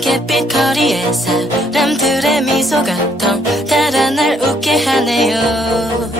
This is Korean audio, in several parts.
갯빛 거리에 사람들의 미소가 덩달아 날 웃게 하네요.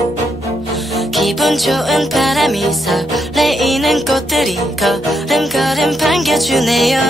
기분 좋은 바람이 설레이는 꽃들이 걸음걸음 반겨주네요.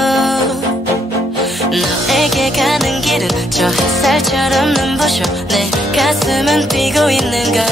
너에게 가는 길은 저 햇살처럼 눈부셔 내 가슴은 뛰고 있는가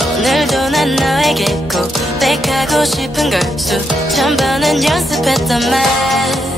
오늘도 난 너에게 고백하고 싶은 걸 수천 번은 연습했던 말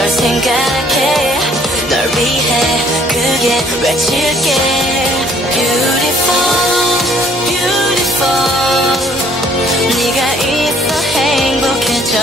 널 생각해 널 위해 그게 외칠게 Beautiful Beautiful 네가 있어 행복해져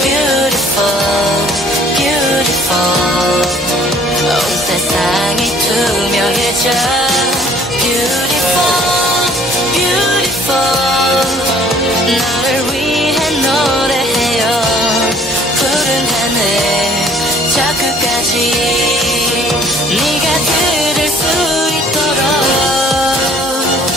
Beautiful Beautiful 온 세상이 투명해져 하늘 저 끝까지. 네가 들을 수 있도록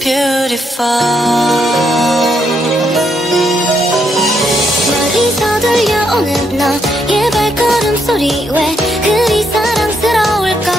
Beautiful. 멀리서 들려오는 너의 발걸음 소리 왜 그리 사랑스러울까?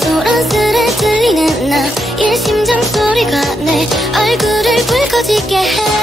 소란스레 들리는 나의 심장 소리가 내 얼굴을 붉어지게 해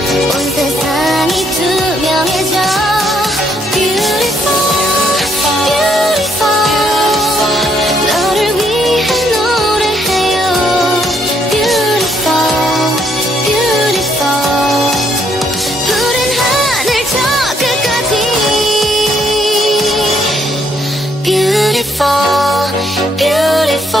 Beautiful, beautiful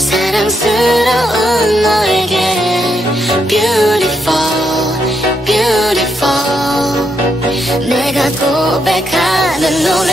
사랑스러운 너에게 Beautiful, beautiful 내가 고백하는 노래